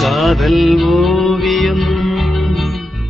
காதல் ஓவியம்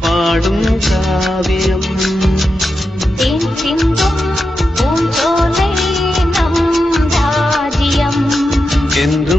பாடும் காவியம். என்றும்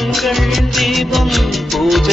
கோயில் கண்கள் தீபம் பூஜை